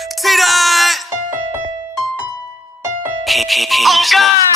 T-Dot! Oh,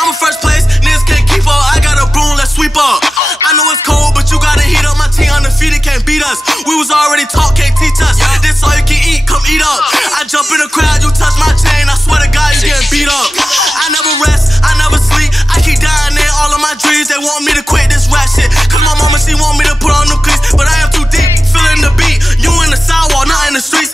I'm in first place, niggas can't keep up. I got a broom, let's sweep up. I know it's cold, but you gotta heat up. My team undefeated can't beat us. We was already taught, can't teach us.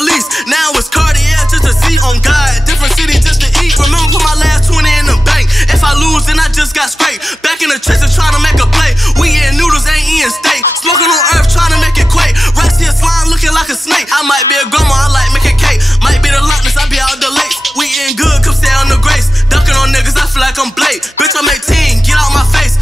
Lease. Now it's Cartier just to see on God. Different city just to eat. Remember, put my last 20 in the bank. If I lose, then I just got straight. Back in the trenches trying to make a play. We eating noodles, ain't eating steak. Smoking on earth, trying to make it quake. Rats here slime looking like a snake. I might be a grandma, I like making cake. Might be the Loch Ness, I be out the lake. We eating good, come stay on the grace. Ducking on niggas, I feel like I'm Blake. Bitch, I'm 18, get out my face.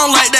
On like that,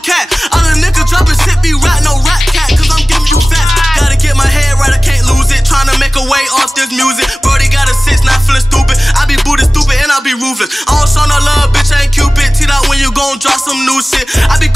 they'll call you a cat. Other niggas dropping shit, be rat, no rat cat, cause I'm giving you facts. Gotta get my head right, I can't lose it. Trying to make a way off this music. Brody got a six, not feeling stupid. I be booted stupid and I be ruthless. I don't show no love, bitch, I ain't Cupid. T-Dot when you gon' drop some new shit. I be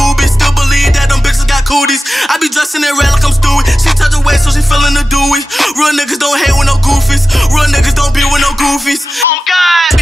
boobies. Still believe that them bitches got cooties. I be dressing in red like I'm Stewie. She touch waist, so she feeling the dewy. Real niggas don't hate with no goofies. Real niggas don't be with no goofies. Oh God.